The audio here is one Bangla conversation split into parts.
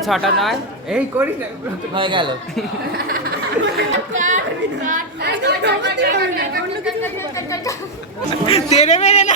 ছটা নয় এই করি না হয়ে গেল তেরে মেরে না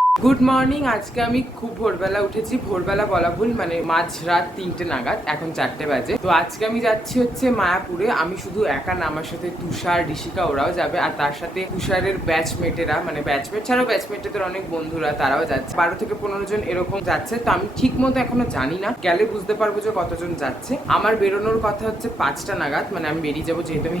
গুড মর্নিং আজকে আমি খুব ভোরবেলা উঠেছি। ভোরবেলা বলা ভুল মানে মাঝরাত তিনটে নাগাদ, এখন চারটে বাজে। তো আজকে আমি যাচ্ছি হচ্ছে মায়াপুরে। আমি শুধু একা না, আমার সাথে তুষার, ঋষিকা, ওরাও যাবে। আর তার সাথে তুষারের ব্যাচমেটেরা মানে ব্যাচমেট ছাড়াও ব্যাচমেটেদের অনেক বন্ধুরা, তারাও যাচ্ছে। বারো থেকে পনেরো জন এরকম যাচ্ছে। তো আমি ঠিক মতো এখনও জানি না। গেলে বুঝতে পারব যে কতজন যাচ্ছে। আমার বেরোনোর কথা হচ্ছে পাঁচটা নাগাদ মানে আমি বেরিয়ে যাব, যেহেতু আমি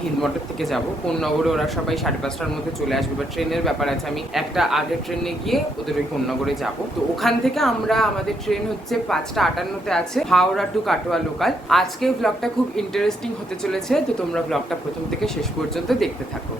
হিন্দমটর থেকে যাব। কোন নগরে ওরা সবাই সাড়ে পাঁচটার মধ্যে চলে আসবে, বা ট্রেনের ব্যাপার আছে। আমি একটা আগের ট্রেনে গিয়ে ওদের ওই কোন্নগরে যাব। তো ওখান থেকে আমরা আমাদের ট্রেন হচ্ছে পাঁচটা আটান্নতে আছে, হাওড়া টু কাটোয়া লোকাল আজকে ব্লগটা খুব ইন্টারেস্টিং হতে চলেছে, তো তোমরা ব্লগটা প্রথম থেকে শেষ পর্যন্ত দেখতে থাকো।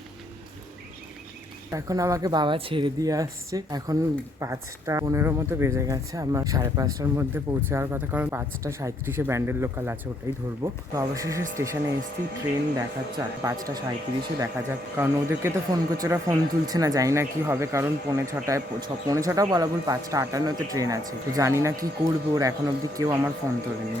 এখন আমাকে বাবা ছেড়ে দিয়ে আসছে এখন পাঁচটা পনেরো মতো বেজে গেছে আমার সাড়ে পাঁচটার মধ্যে পৌঁছে যাওয়ার কথা কারণ পাঁচটা সাঁত্রিশে ব্যান্ডেল লোকাল আছে ওটাই ধরবো তো অবশেষে স্টেশনে এসছি ট্রেন দেখাচ্ছে আর পাঁচটা সাঁত্রিশে দেখা যাক কারণ ওদেরকে তো ফোন করছে ওরা ফোন তুলছে না জানি না কি হবে কারণ পৌনে ছটায় পৌনে ছটাও বলা বল পাঁচটা আটান্নতে ট্রেন আছে তো জানি না কি করব ওর এখন অবধি কেউ আমার ফোন তোলেনি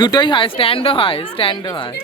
দুটোই হয় স্ট্যান্ডও হয় স্ট্যান্ডও হয়।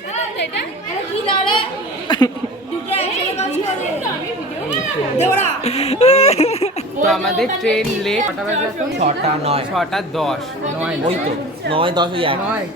তো আমাদের ট্রেন লেট কটা বাজে এখন? ছটা নয়। ছটা দশ নয় ওই তো নয় দশ ওই নয়।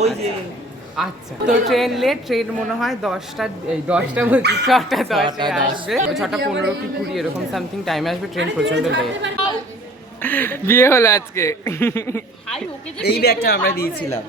ওই যে। আচ্ছা তো ট্রেন লেট ট্রেন মনে হয় দশটা এই দশটা বলছি ছটা দশে আসবে। ছটা পনেরো কি কুড়ি এরকম সামথিং টাইমে আসবে ট্রেন প্রচণ্ড লেট বিয়ে হলো আজকে। এই ব্যাগটা আমরা দিয়েছিলাম।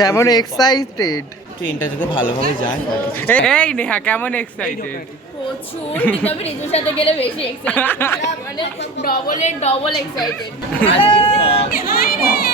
কেমন এক্সাইটেড ট্রেনটা যদি ভালোভাবে যায় এই নেহা কেমন এক্সাইটেড প্রচুর আমি রিজুর সাথে গেলে বেশি এক্সাইটেড মানে ডবলের ডবল এক্সাইটেড এই সরি বারবার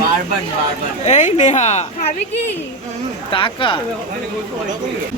বারবার এই নেহা। খাবি কি? টাকা।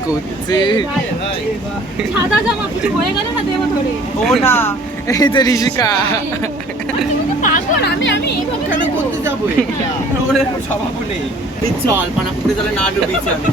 করছে সাদা জামা কিছু হয়ে গেলে না দেবো ধরে? ও না। এই তো ঋষিকা। আমি আমি এইভাবে কেন করতে যাব? ওরে স্বভাব নেই। চল পানা পুকুরে জলে না ডুবিয়েছি আমি।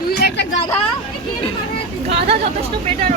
তুই একটা গাধা। গাধা যথেষ্ট বেটার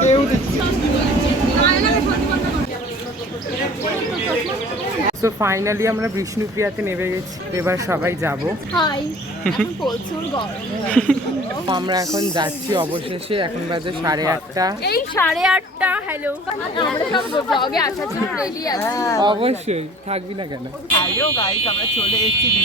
তো ফাইনালি আমরা বিষ্ণুপ্রিয়াতে নেমে গেছি। এবার সবাই যাব। হাই এখন প্রচুর আমরা এখন যাচ্ছি অবশেষে এখন বাজে সাড়ে আটটা। এই সাড়ে আটটা হ্যালো আমরা সব ব্লগে আসার জন্য রেডি আছি। অবশ্যই থাকবি না কেন? হ্যালো গাইস আমরা চলে এসেছি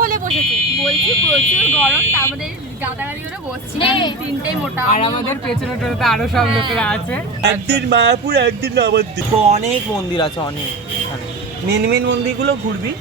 কোলে বসেছে বলছি প্রচুর গরম তা আমাদের বসছি। তিনটেই মোটা। আর আমাদের পেছনে টোটাতে আরও সব লোকেরা আছে। একদিন মায়াপুর একদিন নবদ্বীপ। অনেক মন্দির আছে অনেক মেন মেন মন্দিরগুলো ঘুরবি।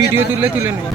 ভিডিও তুললে তুলে নেব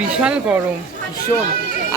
বিশাল গরম। ভীষণ।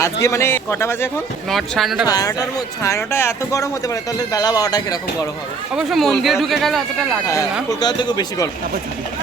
আজকে মানে কটা বাজে এখন? নট সাড়ে নটা। নটার সাড়ে নটায় এত গরম হতে পারে তাহলে বেলা বারোটা কীরকম গরম হবে? অবশ্য মন্দিরে ঢুকে গেলে অতটা লাগবে না। হ্যাঁ, কলকাতা থেকেও বেশি গরম।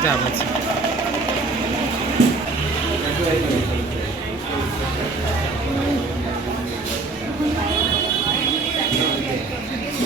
তারপর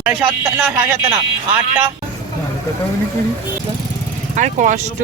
সাড়ে সাতটা না সাড়ে সাতটা না আটটা। আর কষ্ট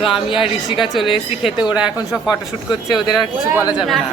তো আমি আর ঋষিকা চলে এসেছি খেতে ওরা এখন সব ফটোশ্যুট করছে ওদের আর কিছু বলা যাবে না।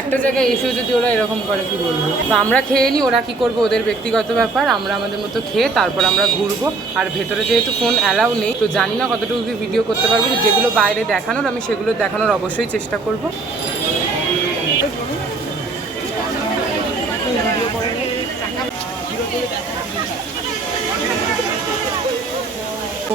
একটা জায়গায় এসেও যদি ওরা এরকম করে, কি বলব? তো আমরা খেয়ে নিই ওরা কি করবে ওদের ব্যক্তিগত ব্যাপার, আমরা আমাদের মতো খেয়ে তারপর আমরা ঘুরবো। আর ভেতরে যেহেতু ফোন অ্যালাউ নেই, তো জানি না কতটুকু ভিডিও করতে পারব, যেগুলো বাইরে দেখানোর, আমি সেগুলো দেখানোর অবশ্যই চেষ্টা করব।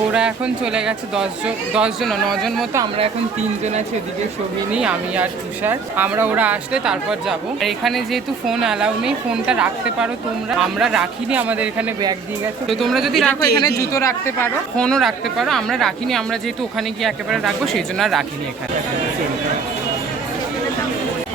ওরা এখন চলে গেছে দশজন দশজন নজন মতো। আমরা এখন তিনজন আছি এদিকে সোহিনী আমি আর তুষার। আমরা ওরা আসলে তারপর যাব। এখানে যেহেতু ফোন অ্যালাউ নেই ফোনটা রাখতে পারো তোমরা। আমরা রাখিনি আমাদের এখানে ব্যাগ দিয়ে গেছে। তো তোমরা যদি রাখো এখানে জুতো রাখতে পারো ফোনও রাখতে পারো। আমরা রাখিনি আমরা যেহেতু ওখানে গিয়ে একেবারে রাখব সেই জন্য আর রাখিনি এখানে।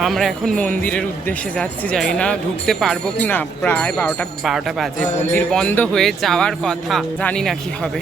আমরা এখন মন্দিরের উদ্দেশ্যে যাচ্ছি জানি না ঢুকতে পারব কি না। প্রায় বারোটা বারোটা বাজে। মন্দির বন্ধ হয়ে যাওয়ার কথা। জানি না কি হবে।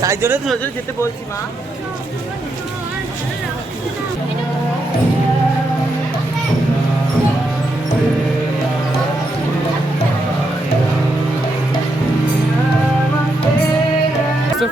তাই জন্য তো যেতে বলছি মা।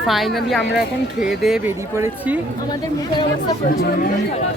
ফাইনালি আমরা এখন খেয়ে দিয়ে বেরিয়ে পড়েছি। আমাদের মুখের অবস্থা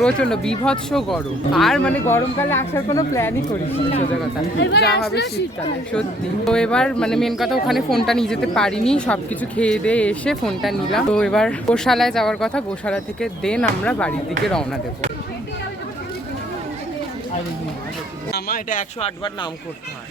প্রচণ্ড বিভৎস গরম। আর মানে গরমকালে আসার কোনো প্ল্যানই করিস সোজা কথা। যা হবে শীতকালে। সত্যি। তো এবার মানে মেন কথা ওখানে ফোনটা নিয়ে যেতে পারিনি। সবকিছু খেয়ে দিয়ে এসে ফোনটা নিলাম। তো এবার গোশালায় যাওয়ার কথা গোশালা থেকে দেন আমরা বাড়ির দিকে রওনা দেবো। আমার এটা একশো আট বার নাম করতে হয়।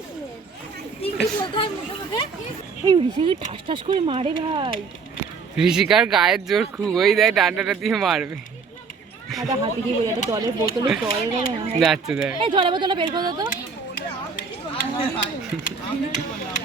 ঋষিকে ঠাস ঠাস করে মারে ভাই। ঋষিকার গায়ের জোর খুব ওই দেয় ডান্ডাটা দিয়ে মারবে। দাদা হাতে গিয়ে বলি একটা জলের বোতলে জল যাচ্ছে দেখ। এই জলের বোতলটা বের করে তো।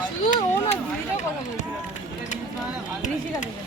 শুধু ও না দিদিটাও কথা বলছিল ঋষিকা থেকে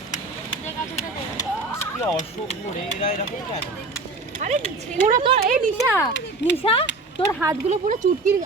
কি অসুখ করে এরা এরকম কেন? আরে পুরো তোর এই নিশা নিশা তোর হাতগুলো পুরো চুটকির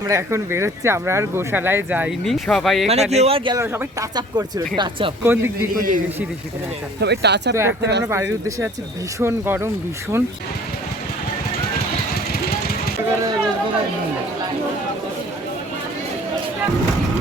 আমরা এখন বেরোচ্ছি আমরা আর গোশালায় যাইনি। সবাই মানে এখানে কেউ আর গেল সবাই টাচ আপ করছিল টাচ আপ কোন দিক দিয়ে কোন দিক সিধে সিধে আচ্ছা। সবাই টাচ আপ এখন আমরা বাড়ির উদ্দেশ্যে আছি ভীষণ গরম ভীষণ।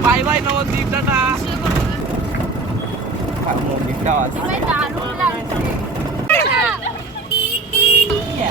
Bye bye Nabadwip tata. মন্দিরটাও আছে। দারুণ লাগছে।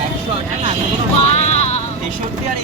একশো আট তেষট্টি আর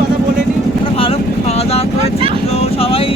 কথা বলে ভালো খাওয়া দাওয়া করেছি। তো সবাই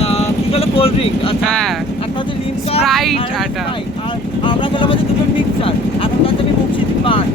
আহ, কি বলে কোল্ড ড্রিঙ্ক আচ্ছা। হ্যাঁ। একটা হচ্ছে লিমকা Sprite আর আর আমরা বললাম হচ্ছে দুটো মিক্সার এখন হচ্ছে মুখ সিদ্ধি পান।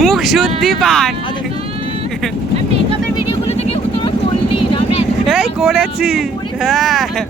মুখ শুদ্ধি পান। আচ্ছা এই করেছি। হ্যাঁ। বলে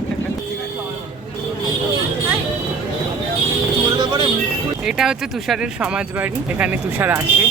এটা হচ্ছে তুষারের সমাজ বাড়ি এখানে তুষার আসে।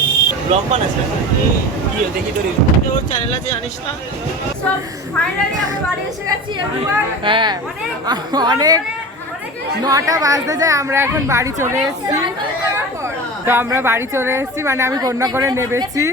ব্লগ বানাচ্ছে দেখি তোর ওর চ্যানেল আছে জানিস না? ফাইনালি আমরা বাড়ি এসে গেছি হ্যাঁ অনেক নটা বাজতে যায় আমরা এখন বাড়ি চলে এসেছি। তো আমরা বাড়ি চলে এসেছি মানে আমি কন্যা করে নেবেছি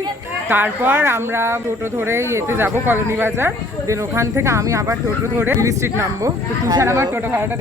তারপর আমরা টোটো ধরে ইয়েতে যাব কলোনি বাজার। দেন ওখান থেকে আমি আবার টোটো ধরে হিল স্ট্রিট নামবো। তো তুষার আমার টোটো ভাড়াটা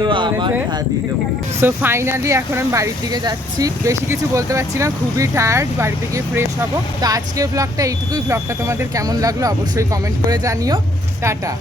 হ্যাঁ সো ফাইনালি এখন আমি বাড়ির দিকে যাচ্ছি। বেশি কিছু বলতে পারছি না খুবই টায়ার্ড বাড়িতে গিয়ে ফ্রেশ হব। তো আজকের ব্লগটা এইটুকুই ব্লগটা তোমাদের কেমন লাগল অবশ্যই কমেন্ট করে জানিও। টাটা।